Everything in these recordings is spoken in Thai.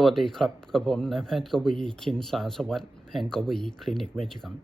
สวัสดีครับกับผมนายแพทย์กวีชินสาสวัสดิ์แห่งกวีคลินิกเวชกรรม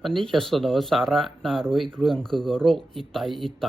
วันนี้จะเสนอสาระน่ารู้อีกเรื่องคือโรคอิไตอิไต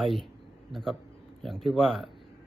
นะครับ อย่างที่ว่า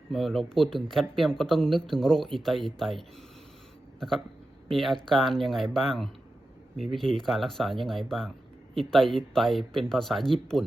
เมื่อเราพูดถึงแคดเมียมก็ต้องนึกถึงโรคอิไตอิไตนะครับ มีอาการยังไงบ้าง มีวิธีการรักษายังไงบ้าง อิไตอิไตเป็นภาษาญี่ปุ่น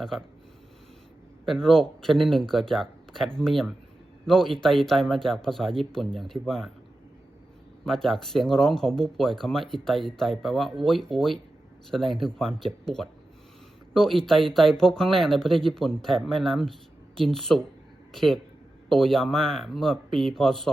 นะครับ เป็นโรคชนิดหนึ่งเกิดจากแคดเมียม โรคอิไตอิไตมาจากภาษาญี่ปุ่นอย่างที่ว่า มาจากเสียงร้องของผู้ป่วยคำว่าอิไตอิไตแปลว่าโอ้ยโอ้ยแสดงถึงความเจ็บปวด โรคอิไตอิไตพบครั้งแรกในประเทศญี่ปุ่น แถบแม่น้ำจินสุ เขตโตยาม่าเมื่อปีพศ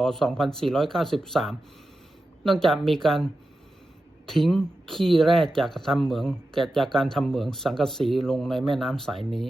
2493 เนื่องจากมีการทิ้งขี้แร่จากการทำเหมืองแกจากการทำเหมืองสังกะสีลงในแม่น้ำสายนี้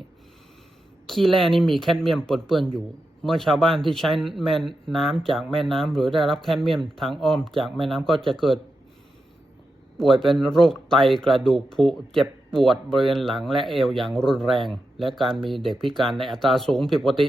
ขี้แร่นี้มีแคดเมียมปนเปื้อนอยู่ เมื่อชาวบ้านที่ใช้แม่น้ำจากแม่น้ำหรือได้รับแคดเมียมทางอ้อมจากแม่น้ำก็จะเกิด ป่วยเป็นโรคไตกระดูกผุเจ็บปวดบริเวณหลังและเอวอย่างรุนแรง และการมีเด็กพิการในอัตราสูงผิดปกติ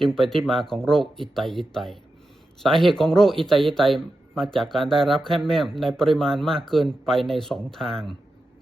จึงเป็นที่มาของโรคอิไตอิไต สาเหตุของโรคอิไตอิไตมาจากการได้รับแคดเมียมในปริมาณมากเกินไปในสองทาง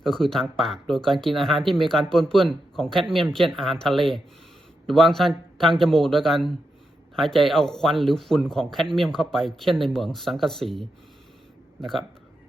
ก็คือทางปาก โดยการกินอาหารที่มีการปนเปื้อนของแคดเมียม เช่นอาหารทะเล วางทางทางจมูกโดยการหายใจเอาควันหรือฝุ่นของแคดเมียมเข้าไป เช่นในเหมืองสังกะสีนะครับ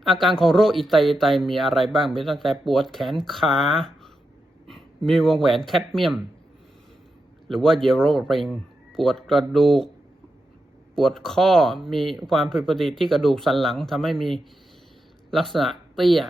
อาการของโรคอิไตไตมีอะไรบ้างมีตั้งแต่ปวดแขนขา มีวงแหวนแคดเมียม หรือว่าเยโรริง ปวดกระดูก ปวดข้อมีความผิดปกติที่กระดูกสันหลังทำให้มีลักษณะเตี้ย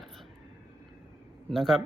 นะครับ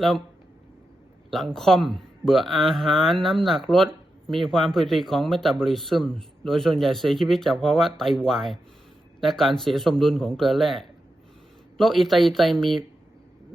แล้ว หลังคอม เบื่ออาหารน้ำหนักลด มีความผิดปกติของเมตาบอลิซึม โดยส่วนใหญ่เสียชีวิตจากภาวะไตวาย และการเสียสมดุลของเกลือแร่โรคอิไตอิไตมี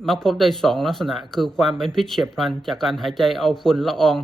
มักพบได้สองลักษณะ คือความเป็นพิษเฉียบพลัน จากการหายใจเอาฝุ่นละออง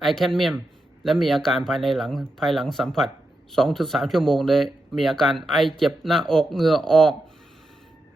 ไอแคดเมียม และมีอาการภายในหลังภายหลังสัมผัส 2-3 ชั่วโมงเลย มีอาการไอเจ็บหน้าอกเหงื่อออก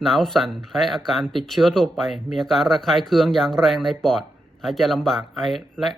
หนาวสั่นคล้ายอาการติดเชื้อทั่วไป มีอาการระคายเคืองอย่างแรงในปอด หายใจลำบากไอและ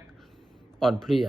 อ่อนเพลีย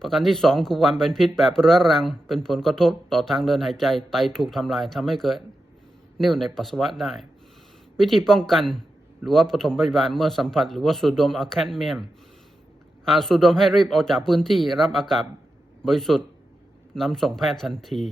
ประการที่ 2 คือความเป็นพิษแบบเรื้อรัง เป็นผลกระทบต่อทางเดินหายใจไตถูกทำลายทำให้เกิดนิ่วในปัสสาวะได้ วิธีป้องกันหรือว่าปฐมพยาบาลเมื่อสัมผัส หรือว่าสูดดมอะแคดเมียมหากสูดดมให้รีบออกจากพื้นที่รับอากาศบริสุทธิ์นำส่งแพทย์ทันที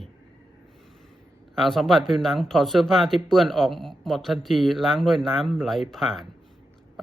หากสัมผัสผิวหนังถอดเสื้อผ้าที่เปื้อนออกหมดทันทีล้างด้วยน้ำไหลผ่าน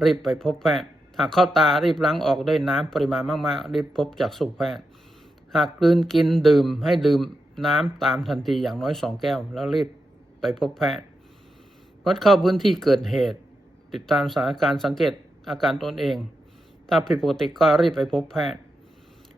รีบไปพบแพทย์ หากเข้าตารีบล้างออกด้วยน้ำปริมาณมากๆ รีบพบจากสุแพทย์ หากกลืนกินดื่มให้ดื่มน้ำตามทันทีอย่างน้อยสองแก้ว แล้วรีบไปพบแพทย์วัดเข้าพื้นที่เกิดเหตุ ติดตามสถานการณ์สังเกตอาการตนเอง ถ้าผิดปกติก็รีบไปพบแพทย์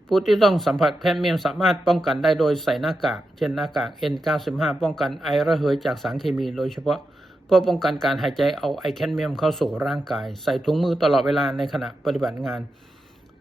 ผู้ที่ต้องสัมผัสแคดเมียมสามารถป้องกันได้โดยใส่หน้ากาก เช่นหน้ากาก N95 ป้องกันไอระเหยจากสารเคมีโดยเฉพาะ เพื่อป้องกันการหายใจเอาไอแคดเมียมเข้าสู่ร่างกาย ใส่ถุงมือตลอดเวลาในขณะปฏิบัติงาน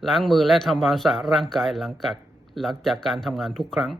ล้างมือและทำความสะอาดร่างกายหลังจากหลังจากการทำงานทุกครั้ง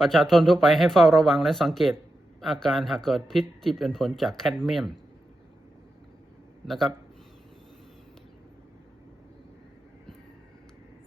ประชาชนทั่วไปให้เฝ้าระวังและสังเกตอาการหากเกิดพิษที่เป็นผลจากแคดเมียมนะครับ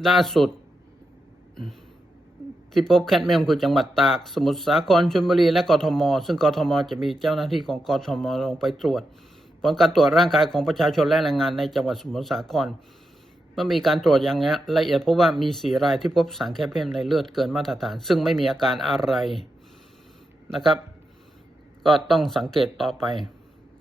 ล่าสุด ที่พบแคดเมียมคือจังหวัดตาก สมุทรสาครชลบุรีและกทม ซึ่งกทมจะมีเจ้าหน้าที่ของกทมลงไปตรวจ ผลการตรวจร่างกายของประชาชนและแรงงานในจังหวัดสมุทรสาครเมื่อมีการตรวจอย่างนี้ละเอียดพบว่ามีสี่รายที่พบสารแคดเมียมในเลือดเกินมาตรฐาน ซึ่งไม่มีอาการอะไรนะครับ ก็ต้องสังเกตต่อไป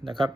นะครับ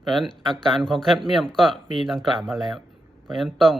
เพราะฉะนั้นอาการของแคดเมียมก็มีดังกล่าวมาแล้ว เพราะฉะนั้นต้อง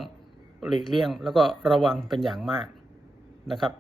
หลีกเลี่ยง แล้วก็ระวังเป็นอย่างมากนะครับ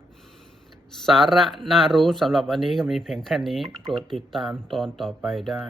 สาระน่ารู้สำหรับวันนี้ก็มีเพียงแค่นี้ โปรดติดตามตอนต่อไปได้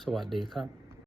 สวัสดีครับ